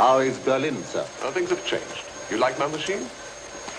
How is Berlin, sir? Well, things have changed. You like my machine?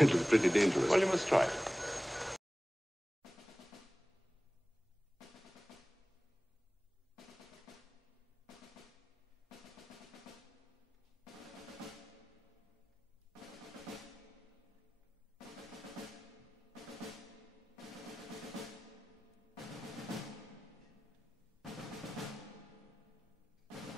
It was pretty dangerous. Well, you must try it.